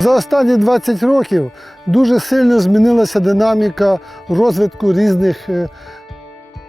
За останні 20 років дуже сильно змінилася динаміка розвитку різних е,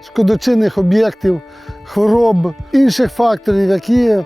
шкодочинних об'єктів, хвороб, інших факторів, які е,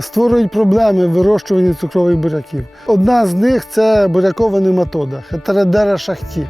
створюють проблеми в вирощуванні цукрових буряків. Одна з них це бурякова нематода Heterodera шахті.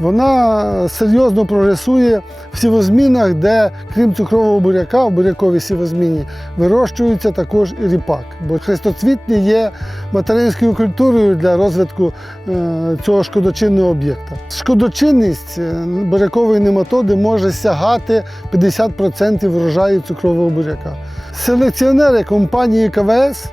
Вона серйозно прогресує в сівозмінах, де крім цукрового буряка, в буряковій сівозміні вирощується також і ріпак. Бо хрестоцвітні є материнською культурою для розвитку е, цього шкодочинного об'єкта. Шкодочинність е, бурякової нематоди може сягати 50% врожаю цукрового буряка. Селекціонери компанії КВС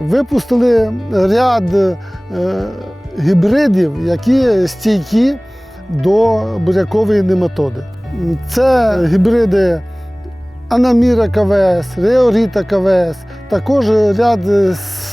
випустили ряд е, гібридів, які стійкі до бурякової нематоди. Це гібриди Анаміра КВС, Реоріта КВС, також ряд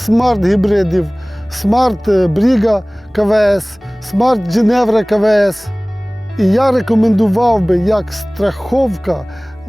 смарт-гібридів, смарт Бріга КВС, смарт Дженевра КВС. І я рекомендував би як страховка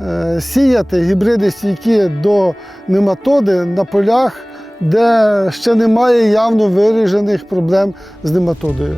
е, сіяти гібриди стійкі до нематоди на полях, де ще немає явно виражених проблем з нематодою.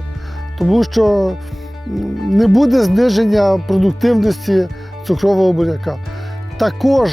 Тому що не буде зниження продуктивності цукрового буряка. Також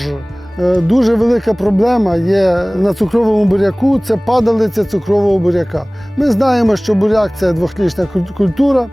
е, дуже велика проблема є на цукровому буряку це падалиця цукрового буряка. Ми знаємо, що буряк це двохлічна культура.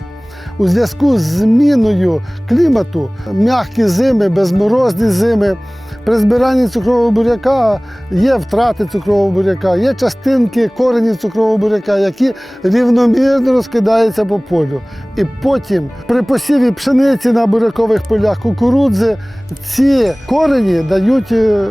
У зв'язку з зміною клімату, м'які зими, безморозні зими, при збиранні цукрового буряка є втрати цукрового буряка, є частинки коренів цукрового буряка, які рівномірно розкидаються по полю. І потім при посіві пшениці на бурякових полях кукурудзи ці корені дають е,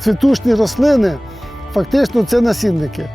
цвітушні рослини. Фактично це насінники.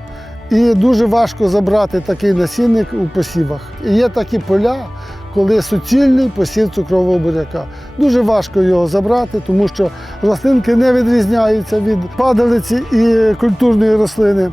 І дуже важко забрати такий насінник у посівах. І є такі поля, коли суцільний посів цукрового буряка. Дуже важко його забрати, тому що рослинки не відрізняються від падалиці і культурної рослини.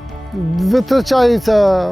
Витрачається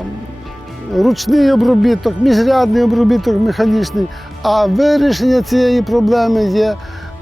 ручний обробіток, міжрядний обробіток механічний. А вирішення цієї проблеми є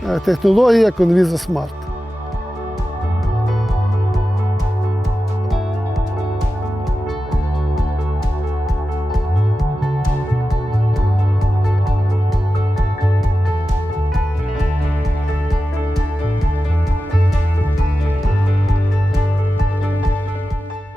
е, технологія Conviso.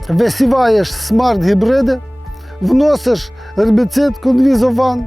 Висіваєш смарт-гібриди, вносиш гербіцид конвізован,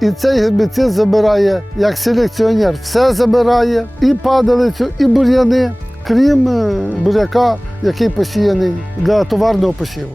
і цей гербіцид забирає як селекціонер, все забирає і падалицю, і бур'яни, крім е, буряка, який посіяний для товарного посіву.